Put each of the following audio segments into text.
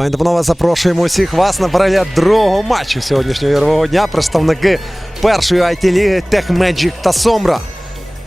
Пані панове, запрошуємо усіх вас на перегляд другого матчу сьогоднішнього ігрового дня. Представники першої IT-ліги Техмеджік та Сомбра.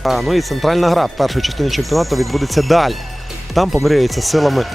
А, ну і центральна гра першої частини чемпіонату відбудеться далі. Там помиряється силами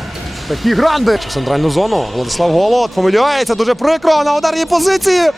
такі гранди. В центральну зону Владислав Голод помиляється дуже прикро на ударній позиції.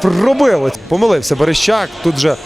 Пробили. Помилився Берещак. Тут же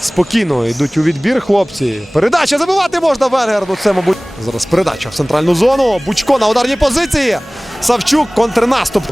спокійно йдуть у відбір хлопці. Передача забивати можна Венгер. Ну це, мабуть, зараз передача в центральну зону. Бучко на ударній позиції. Савчук контрнаступ.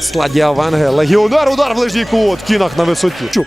Сладія Венге. Легіонер. Удар в ближній кут. Кінах на висоті. Чук.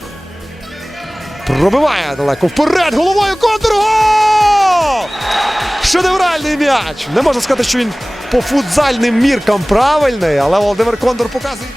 Пробиває далеко вперед. Головою. Гол! Шедевральний м'яч. Не можна сказати, що він по футзальним міркам правильний, але Володимир Кондор показує.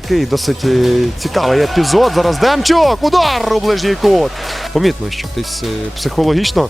Такий досить е, цікавий епізод. Зараз Демчук. Удар у ближній кут. Помітно, що десь е, психологічно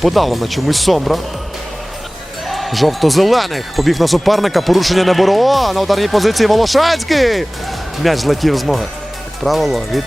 подавлена чомусь Сомбра. Жовто-зелених. Побіг на суперника. Порушення не було. На ударній позиції Волошанський. М'яч злетів з ноги. Як правило, від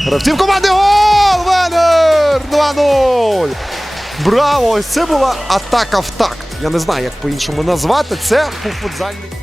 гравців команди гол! Венер! 2-0! Браво! Ось це була атака в такт. Я не знаю, як по-іншому назвати. Це був футзальний.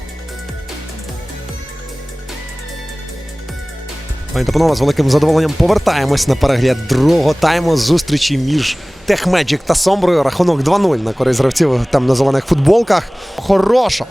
Пані та з великим задоволенням повертаємось на перегляд другого тайму зустрічі між Техмеджик та Сомброю. Рахунок 2-0 на користь гравців в темно-зелених футболках. Хороша.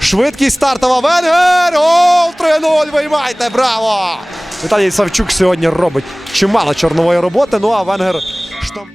Швидкість стартова Венгер! Гол 3-0! Виймайте! Браво! Віталій Савчук сьогодні робить чимало чорнової роботи. Ну а Венгер штам.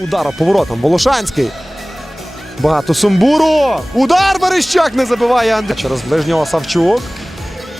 Удара поворотом. Волошанський. Багато сумбуру. Удар Берещак не забиває Андрій. Через ближнього Савчук.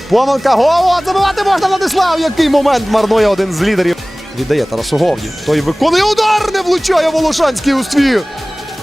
Помилка гол. Забивати можна Владислав. Який момент марнує один з лідерів. Віддає Тарасу Говні. Той виконує удар. Не влучає Волошанський у ствір.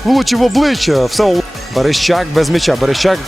Влучив обличчя. Все. Берещак без м'яча. Берещак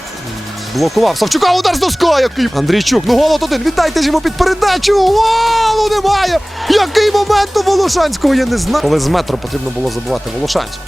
блокував. Савчука удар з доскою. Який Андрійчук. Ну голод один. Віддайте ж йому під передачу. Голу немає. Який момент у Волошанського я не знаю. Коли з метру потрібно було забивати Волошанську.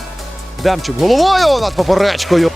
Демчук головою над поперечкою.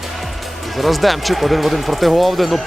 Зараз Демчук один в один проти Говди. Ну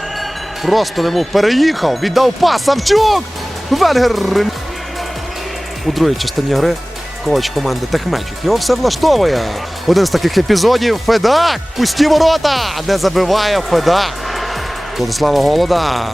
просто немов переїхав. Віддав пас. Савчук. Венгер. У другій частині гри коуч команди Техмеджик. Його все влаштовує. Один з таких епізодів. Федак. Пусті ворота. Не забиває Федак. Владислава Голода.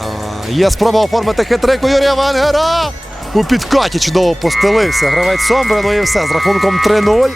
Є спроба оформити хитрик у Юрія Венгера. У підкаті чудово постелився. Гравець Сомбри. Ну і все. З рахунком 3-0.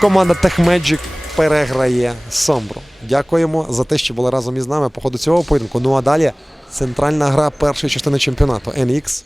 Команда Техмеджик переграє Сомбру. Дякуємо за те, що були разом із нами по ходу цього поєдинку. Ну а далі центральна гра першої частини чемпіонату NX